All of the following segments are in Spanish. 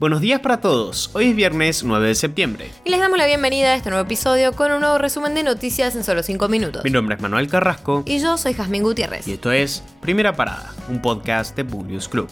Buenos días para todos, hoy es viernes 9 de septiembre. Y les damos la bienvenida a este nuevo episodio con un nuevo resumen de noticias en solo 5 minutos. Mi nombre es Manuel Carrasco. Y yo soy Jazmín Gutiérrez. Y esto es Primera Parada, un podcast de Bullius Club.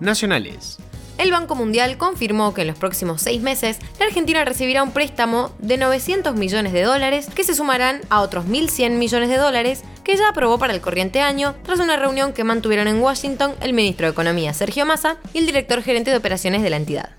Nacionales. El Banco Mundial confirmó que en los próximos seis meses la Argentina recibirá un préstamo de 900 millones de dólares que se sumarán a otros 1.100 millones de dólares que ya aprobó para el corriente año tras una reunión que mantuvieron en Washington el ministro de Economía Sergio Massa y el director gerente de operaciones de la entidad.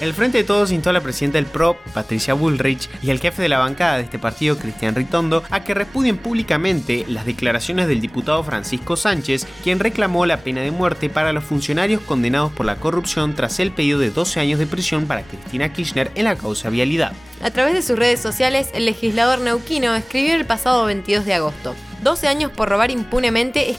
El Frente de Todos instó a la presidenta del PRO, Patricia Bullrich, y al jefe de la bancada de este partido, Cristian Ritondo, a que repudien públicamente las declaraciones del diputado Francisco Sánchez, quien reclamó la pena de muerte para los funcionarios condenados por la corrupción tras el pedido de 12 años de prisión para Cristina Kirchner en la causa vialidad. A través de sus redes sociales, el legislador neuquino escribió el pasado 22 de agosto. 12 años por robar impunemente es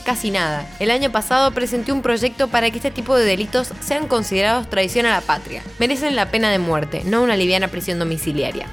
casi nada. El año pasado presenté un proyecto para que este tipo de delitos sean considerados traición a la patria. Merecen la pena de muerte, no una liviana prisión domiciliaria.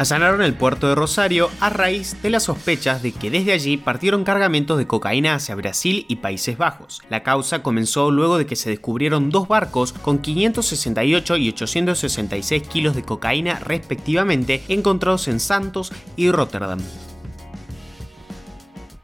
Allanaron el puerto de Rosario a raíz de las sospechas de que desde allí partieron cargamentos de cocaína hacia Brasil y Países Bajos. La causa comenzó luego de que se descubrieron dos barcos con 568 y 866 kilos de cocaína respectivamente encontrados en Santos y Rotterdam.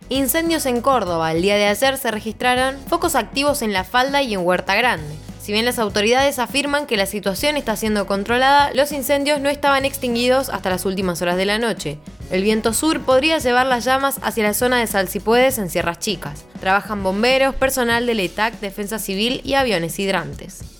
Incendios en Córdoba. El día de ayer se registraron focos activos en La Falda y en Huerta Grande. Si bien las autoridades afirman que la situación está siendo controlada, los incendios no estaban extinguidos hasta las últimas horas de la noche. El viento sur podría llevar las llamas hacia la zona de Salsipuedes en Sierras Chicas. Trabajan bomberos, personal del ETAC, Defensa Civil y aviones hidrantes.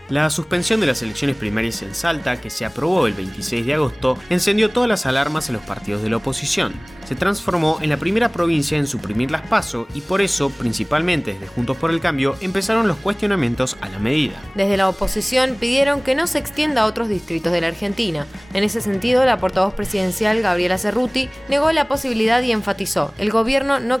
La suspensión de las elecciones primarias en Salta, que se aprobó el 26 de agosto, encendió todas las alarmas en los partidos de la oposición. Se transformó en la primera provincia en suprimir las PASO y por eso, principalmente desde Juntos por el Cambio, empezaron los cuestionamientos a la medida. Desde la oposición pidieron que no se extienda a otros distritos de la Argentina. En ese sentido, la portavoz presidencial Gabriela Cerruti negó la posibilidad y enfatizó, el gobierno no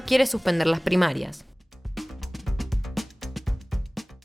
quiere suspender las primarias.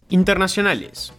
Internacionales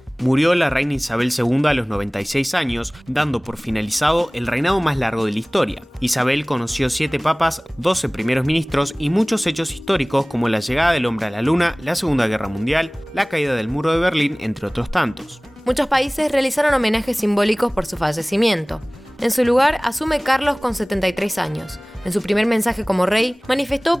murió la reina Isabel II a los 96 años, dando por finalizado el reinado más largo de la historia. Isabel conoció siete papas, 12 primeros ministros y muchos hechos históricos como la llegada del hombre a la luna, la Segunda Guerra Mundial, la caída del muro de Berlín, entre otros tantos. Muchos países realizaron homenajes simbólicos por su fallecimiento. En su lugar asume Carlos con 73 años. En su primer mensaje como rey, manifestó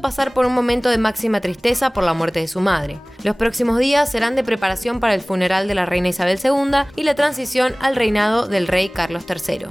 pasar por un momento de máxima tristeza por la muerte de su madre. Los próximos días serán de preparación para el funeral de la reina Isabel II y la transición al reinado del rey Carlos III.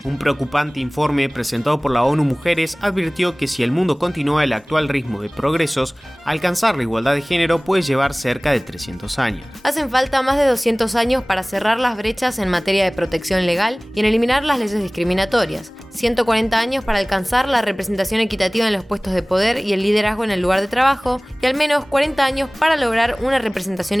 Un preocupante informe presentado por la ONU Mujeres advirtió que si el mundo continúa el actual ritmo de progresos, alcanzar la igualdad de género puede llevar cerca de 300 años. Hacen falta más de 200 años para cerrar las brechas en materia de protección legal y en eliminar las leyes discriminatorias, 140 años para alcanzar la representación equitativa en los puestos de poder y el liderazgo en el lugar de trabajo, y al menos 40 años para lograr una representación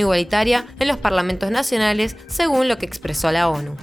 igualitaria en los parlamentos nacionales, según lo que expresó la ONU.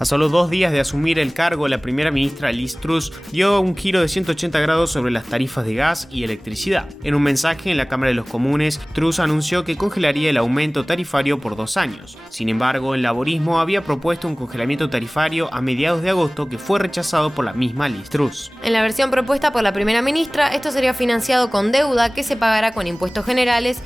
A solo dos días de asumir el cargo, la primera ministra Liz Truss dio un giro de 180 grados sobre las tarifas de gas y electricidad. En un mensaje en la Cámara de los Comunes, Truss anunció que congelaría el aumento tarifario por dos años. Sin embargo, el laborismo había propuesto un congelamiento tarifario a mediados de agosto que fue rechazado por la misma Liz Truss. En la versión propuesta por la primera ministra, esto sería financiado con deuda que se pagará con impuestos generales,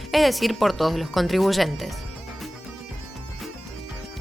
es decir, por todos los contribuyentes.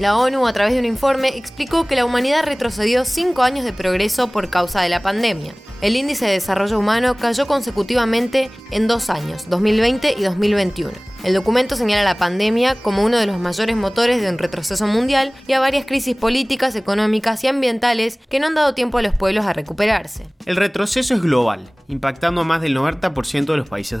La ONU, a través de un informe, explicó que la humanidad retrocedió cinco años de progreso por causa de la pandemia. El índice de desarrollo humano cayó consecutivamente en dos años, 2020 y 2021. El documento señala la pandemia como uno de los mayores motores de un retroceso mundial y a varias crisis políticas, económicas y ambientales que no han dado tiempo a los pueblos a recuperarse. El retroceso es global, impactando a más del 90% de los países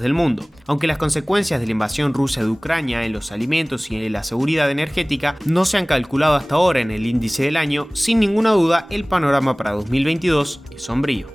del mundo. Aunque las consecuencias de la invasión rusa de Ucrania en los alimentos y en la seguridad energética no se han calculado hasta ahora en el índice del año, sin ninguna duda el panorama para 2022 es sombrío.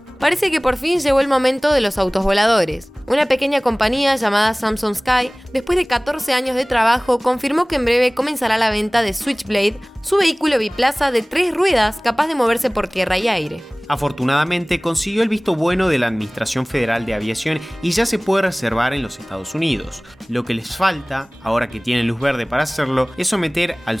Parece que por fin llegó el momento de los autos voladores. Una pequeña compañía llamada Samsung Sky, después de 14 años de trabajo, confirmó que en breve comenzará la venta de Switchblade, su vehículo biplaza de tres ruedas capaz de moverse por tierra y aire. Afortunadamente consiguió el visto bueno de la Administración Federal de Aviación y ya se puede reservar en los Estados Unidos. Lo que les falta, ahora que tienen luz verde para hacerlo, es someter al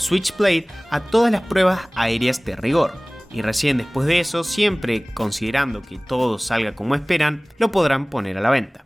Switchblade a todas las pruebas aéreas de rigor. Y recién después de eso, siempre considerando que todo salga como esperan, lo podrán poner a la venta.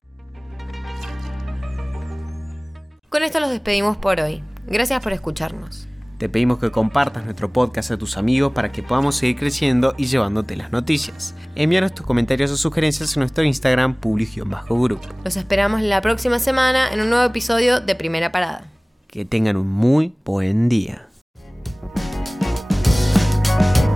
Con esto los despedimos por hoy. Gracias por escucharnos. Te pedimos que compartas nuestro podcast a tus amigos para que podamos seguir creciendo y llevándote las noticias. Envíanos tus comentarios o sugerencias en nuestro Instagram public-group. Los esperamos la próxima semana en un nuevo episodio de Primera Parada. Que tengan un muy buen día.